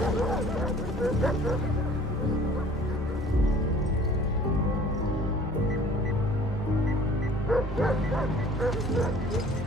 Let's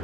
go.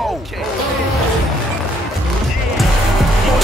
Yo. More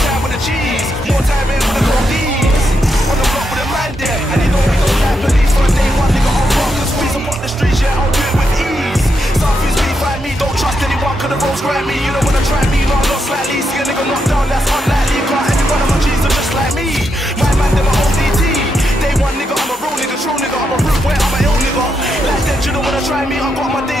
time with the cheese, more time in with the codeines. On the block with the man there, and you know we don't like police from day one. Nigga on rock, the squeeze up on the streets, yeah, I'll do it with ease. Southeast beef find me, don't trust anyone, cause the roads grind me. You don't wanna try me, I'm not slightly. See a nigga knocked down, that's unlikely. Cause every one of my G's are just like me. My man, them are ODT. Day one nigga, I'm a real nigga, true nigga, I'm a root boy, I'm a ill nigga. Like that, you don't wanna try me, I got my day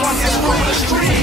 one, it's from the street.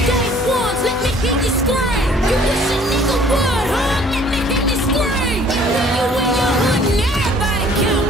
You wish a nigga huh? Let me you. You in your hood everybody count.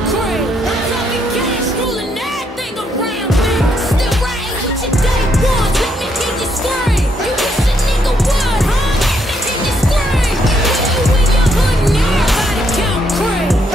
I'm ruling everything around me. Still riding with your day let me you a nigga would, huh? Let me you. You in your hood everybody count.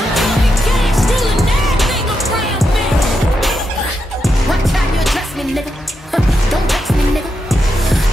I'm ruling everything around me. Watch how you address me, nigga. Don't me, nigga.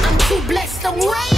I'm too blessed, to be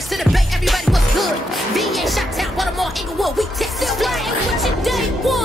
Prince to the Bay, everybody was good. VA, Shot Town, Baltimore, Inglewood, we Texas. Still flying with your day one.